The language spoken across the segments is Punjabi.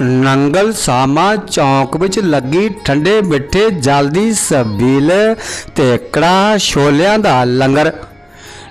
ਨੰਗਲ ਸਾਮਾ ਚੌਂਕ ਵਿੱਚ ਲੱਗੀ ਠੰਡੇ ਮਿੱਠੇ ਜਲ ਦੀ ਸਬੀਲ ਤੇ ਕੜਾ ਛੋਲਿਆਂ ਦਾ ਲੰਗਰ।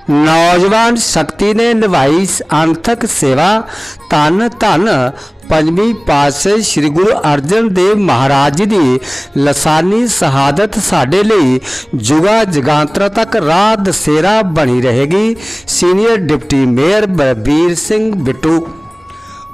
ਨੌਜਵਾਨ ਸ਼ਕਤੀ ਨੇ ਨਿਭਾਈ ਅੰਤਕ ਸੇਵਾ। ਧੰਨ ਧੰਨ ਪੰਜਵੀਂ ਪਾਤਸ਼ਾਹ ਸ੍ਰੀ ਗੁਰੂ ਅਰਜਨ ਦੇਵ ਮਹਾਰਾਜ ਜੀ ਦੀ ਲਸਾਨੀ ਸ਼ਹਾਦਤ ਸਾਡੇ ਲਈ ਜੁਗਾ ਜਗਾਂਤਰਾ ਤੱਕ ਰਾਹ ਦਸੇਰਾ ਬਣੀ ਰਹੇਗੀ। Senior deputy mayor Balbir Singh Bittu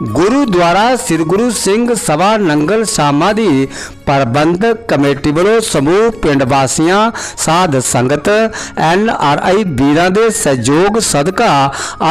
gurdwara Sri Guru Singh Sabha Nangal Shama ਦੀ ਪ੍ਰਬੰਧਕ ਕਮੇਟੀ ਵੱਲੋਂ ਸਮੂਹ ਪਿੰਡ ਵਾਸੀਆਂ, ਸਾਧ ਸੰਗਤ, ਐਨ ਆਰ ਆਈ ਵੀਰਾਂ ਦੇ ਸਹਿਯੋਗ ਸਦਕਾ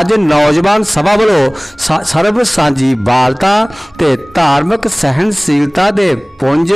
ਅੱਜ ਨੌਜਵਾਨ ਸਭਾ ਵੱਲੋਂ ਸ- ਸਰਬ ਸਾਂਝੀ ਬਾਲਤਾ ਤੇ ਧਾਰਮਿਕ ਸਹਿਣਸ਼ੀਲਤਾ ਦੇ ਪੁੰਜ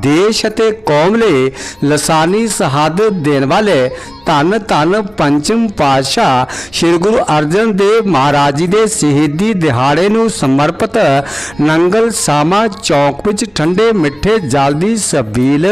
ਦੇਸ਼ ਅਤੇ ਕੌਮ ਲਈ ਲਸਾਨੀ ਸ਼ਹਾਦਤ ਦੇਣ ਵਾਲੇ ਧੰਨ ਧੰਨ ਪੰਚਮ ਪਾਤਸ਼ਾਹ ਸ੍ਰੀ ਗੁਰੂ ਅਰਜਨ ਦੇਵ ਮਹਾਰਾਜ ਜੀ ਦੇ ਸ਼ਹੀਦੀ ਦਿਹਾੜੇ ਨੂੰ ਸਮਰਪਿਤ ਨੰਗਲ ਸਾਮਾ ਚੌਕ ਵਿੱਚ ਠੰਡੇ ਮਿੱਠੇ ਜਲਦੀ ਸਬੀਲ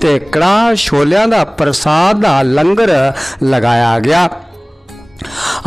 ਤੇ ਕੜਾਹ ਛੋਲਿਆਂ ਦਾ ਪ੍ਰਸਾਦ ਦਾ ਲੰਗਰ ਲਗਾਇਆ ਗਿਆ।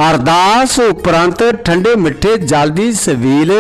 ਅਰਦਾਸ ਉਪਰੰਤ ਠੰਡੇ ਮਿੱਠੇ ਜਲ ਦੀ ਸਵੀਲ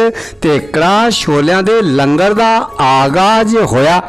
ਤੇ ਕੜਾਹ ਛੋਲਿਆਂ ਦੇ ਲੰਗਰ ਦਾ ਆਗਾਜ਼ ਹੋਇਆ।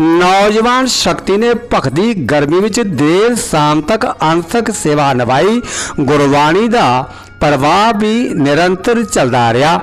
ਨੌਜਵਾਨ ਸ਼ਕਤੀ ਨੇ ਭਖਦੀ ਗਰਮੀ ਵਿੱਚ ਦੇਰ ਸ਼ਾਮ ਤੱਕ ਅਣਥਕ ਸੇਵਾ ਨਿਭਾਈ। ਗੁਰਬਾਣੀ ਦਾ ਪ੍ਰਵਾਹ ਵੀ ਨਿਰੰਤਰ ਚੱਲਦਾ ਰਿਹਾ।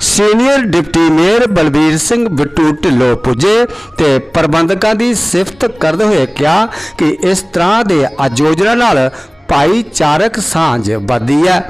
Senior deputy mayor Balbir Singh Bittu Dhillon ਪੁੱਜੇ ਤੇ ਪ੍ਰਬੰਧਕਾਂ ਦੀ ਸਿਫਤ ਕਰਦੇ ਹੋਏ ਕਿਹਾ ਕਿ ਇਸ ਤਰ੍ਹਾਂ ਦੇ ਆਯੋਜਨਾਂ ਨਾਲ ਭਾਈਚਾਰਕ ਸਾਂਝ ਵੱਧਦੀ ਹੈ।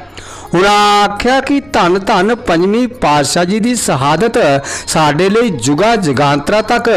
ਉਹਨਾਂ ਆਖਿਆ ਕਿ ਧੰਨ ਧੰਨ ਪੰਜਵੀਂ ਪਾਤਸ਼ਾਹ ਜੀ ਦੀ ਸ਼ਹਾਦਤ ਸਾਡੇ ਲਈ ਜੁਗਾ ਜਗਾਂਤਰਾ ਤੱਕ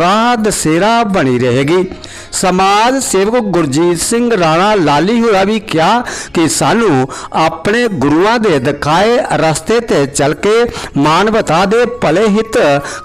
ਰਾਹ ਦਸੇਰਾ ਬਣੀ ਰਹੇਗੀ। ਸਮਾਜ ਸੇਵਕ ਗੁਰਜੀਤ ਸਿੰਘ ਰਾਣਾ ਲਾਲੀ ਹੋਰਾ ਵੀ ਕਿਹਾ ਕਿ ਸਾਨੂੰ ਆਪਣੇ ਗੁਰੂਆਂ ਦੇ ਦਿਖਾਏ ਰਸਤੇ ਤੇ ਚੱਲ ਕੇ ਮਾਨਵਤਾ ਦੇ ਭਲੇ ਹਿੱਤ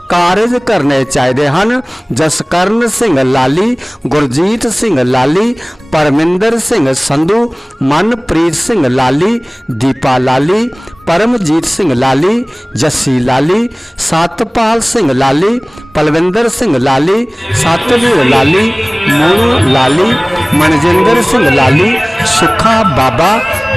ਕਾਰਜ ਕਰਨੇ ਚਾਹੀਦੇ ਹਨ। ਜਸਕਰਨ ਸਿੰਘ ਲਾਲੀ, ਗੁਰਜੀਤ ਸਿੰਘ ਲਾਲੀ, ਪਰਮਿੰਦਰ ਸਿੰਘ ਸੰਧੂ, ਮਨਪ੍ਰੀਤ ਸਿੰਘ ਲਾਲੀ ਦੀਪਾ ਲਾਲੀ ਪਰਮਜੀਤ ਸਿੰਘ ਲਾਲੀ, ਜੱਸੀ ਲਾਲੀ, ਸਤਪਾਲ ਸਿੰਘ ਲਾਲੀ, ਪਲਵਿੰਦਰ ਸਿੰਘ ਲਾਲੀ, ਸਤਵੀਰ ਲਾਲੀ ਮੋਨੂ ਲਾਲੀ, ਮਨਜਿੰਦਰ ਸਿੰਘ ਲਾਲੀ, ਸੁਖਾ ਬਾਬਾ,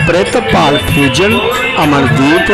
ਪ੍ਰਿਤਪਾਲ ਫੂਜਨ ਅਮਨਦੀਪ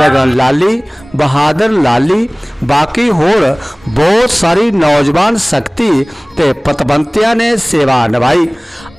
ਗਗਨ ਲਾਲੀ, ਬਹਾਦਰ ਲਾਲੀ, ਬਾਕੀ ਹੋਰ ਬਹੁਤ ਸਾਰੀ ਨੌਜਵਾਨ ਸ਼ਕਤੀ ਤੇ ਪਤਵੰਤਿਆਂ ਨੇ ਸੇਵਾ ਨਿਭਾਈ।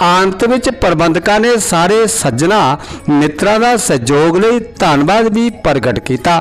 ਅੰਤ ਵਿੱਚ ਪ੍ਰਬੰਧਕਾਂ ਨੇ ਸਾਰੇ ਸੱਜਣਾ ਮਿੱਤਰਾਂ ਦਾ ਸਹਿਯੋਗ ਲਈ ਧੰਨਵਾਦ ਵੀ ਪ੍ਰਗਟ ਕੀਤਾ।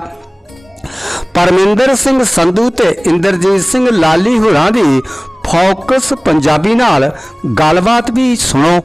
ਪਰਮਿੰਦਰ ਸਿੰਘ ਸੰਧੂ ਤੇ ਇੰਦਰਜੀਤ ਸਿੰਘ ਲਾਲੀ ਹੋਰਾਂ ਦੀ ਫੋਕਸ ਪੰਜਾਬੀ ਨਾਲ ਗੱਲਬਾਤ ਵੀ ਸੁਣੋ।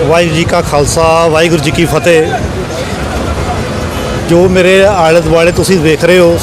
ਵਾਹਿਗੁਰੂ ਜੀ ਕਾ ਖਾਲਸਾ, ਵਾਹਿਗੁਰੂ ਜੀ ਕੀ ਫਤਿਹ। ਜੋ ਮੇਰੇ ਆਲੇ ਦੁਆਲੇ ਤੁਸੀਂ ਵੇਖ ਰਹੇ ਹੋ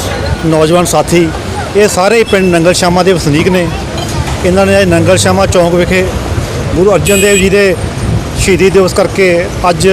ਨੌਜਵਾਨ ਸਾਥੀ, ਇਹ ਸਾਰੇ ਪਿੰਡ ਨੰਗਲ ਸ਼ਾਮਾ ਦੇ ਵਸਨੀਕ ਨੇ। ਇਹਨਾਂ ਨੇ ਨੰਗਲ ਸ਼ਾਮਾ ਚੌਂਕ ਵਿਖੇ ਗੁਰੂ ਅਰਜਨ ਦੇਵ ਜੀ ਦੇ ਸ਼ਹੀਦੀ ਦਿਵਸ ਕਰਕੇ ਅੱਜ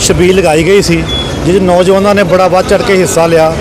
ਸ਼ਬੀਲ ਲਗਾਈ ਗਈ ਸੀ ਜਿਹਦੇ ਨੌਜਵਾਨਾਂ ਨੇ ਬੜਾ ਵੱਧ ਚੜ ਕੇ ਹਿੱਸਾ ਲਿਆ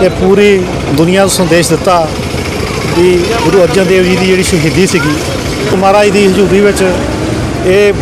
ਤੇ ਪੂਰੀ ਦੁਨੀਆ ਨੂੰ ਸੰਦੇਸ਼ ਦਿੱਤਾ ਵੀ ਗੁਰੂ ਅਰਜਨ ਦੇਵ ਜੀ ਦੀ ਜਿਹੜੀ ਸ਼ਹੀਦੀ ਸੀਗੀ। ਉਹ ਮਹਾਰਾਜ ਦੀ ਹਜ਼ੂਰੀ ਵਿੱਚ ਇਹ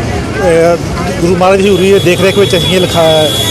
ਗੁਰੂ ਮਹਾਰਾਜ ਦੀ ਹਜ਼ੂਰੀ ਦੇ ਦੇਖ ਰੇਖ ਵਿੱਚ ਅਸੀਂ ਲਿਖਾ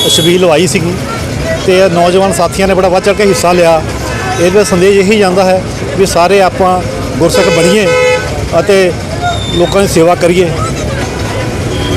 ਸ਼ਬੀਲ ਲਵਾਈ ਸੀਗੀ ਤੇ ਨੌਜਵਾਨ ਸਾਥੀਆਂ ਨੇ ਬੜਾ ਵੱਧ ਚੜ ਕੇ ਹਿੱਸਾ ਲਿਆ। ਇਹਦਾ ਸੰਦੇਸ਼ ਇਹੀ ਜਾਂਦਾ ਹੈ ਵੀ ਸਾਰੇ ਆਪਾਂ ਗੁਰਸਿੱਖ ਬਣੀਏ ਅਤੇ ਲੋਕਾਂ ਦੀ ਸੇਵਾ ਕਰੀਏ।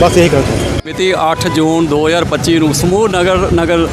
ਬਸ ਇਹੀ ਗੱਲ ਮਿਤੀ 8 ਜੂਨ 2025 ਨੂੰ ਸਮੂਹ ਨਗਰ ਨਗਰ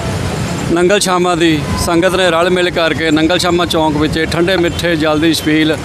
ਨੰਗਲ ਸ਼ਾਮਾ ਦੀ ਸੰਗਤ ਨੇ ਰਲ ਮਿਲ ਕਰਕੇ ਨੰਗਲ ਸ਼ਾਮਾ ਚੌਂਕ ਵਿੱਚ ਠੰਡੇ ਮਿੱਠੇ ਜਲ ਦੀ ਛਪੀਲ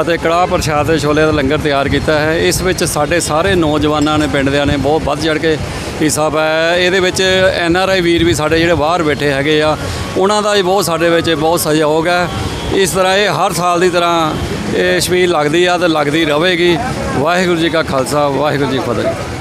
ਅਤੇ ਕੜਾਹ ਪ੍ਰਸ਼ਾਦ ਤੇ ਛੋਲੇ ਦਾ ਲੰਗਰ ਤਿਆਰ ਕੀਤਾ ਹੈ। ਇਸ ਵਿੱਚ ਸਾਡੇ ਸਾਰੇ ਨੌਜਵਾਨਾਂ ਨੇ, ਪਿੰਡ ਦਿਆਂ ਨੇ ਬਹੁਤ ਵੱਧ ਚੜ ਕੇ ਹਿੱਸਾ ਪਾਇਆ ਹੈ। ਇਹਦੇ ਵਿੱਚ ਐਨ ਆਰ ਆਈ ਵੀਰ ਵੀ ਸਾਡੇ ਜਿਹੜੇ ਬਾਹਰ ਬੈਠੇ ਹੈਗੇ ਆ, ਉਹਨਾਂ ਦਾ ਵੀ ਬਹੁਤ ਸਾਡੇ ਵਿੱਚ ਬਹੁਤ ਸਹਿਯੋਗ ਹੈ। ਇਸ ਤਰ੍ਹਾਂ ਇਹ ਹਰ ਸਾਲ ਦੀ ਤਰ੍ਹਾਂ ਇਹ ਛਬੀਲ ਲੱਗਦੀ ਆ ਤੇ ਲੱਗਦੀ ਰਹੇਗੀ। ਵਾਹਿਗੁਰੂ ਜੀ ਕਾ ਖਾਲਸਾ, ਵਾਹਿਗੁਰੂ ਜੀ ਕੀ ਫਤਿਹ।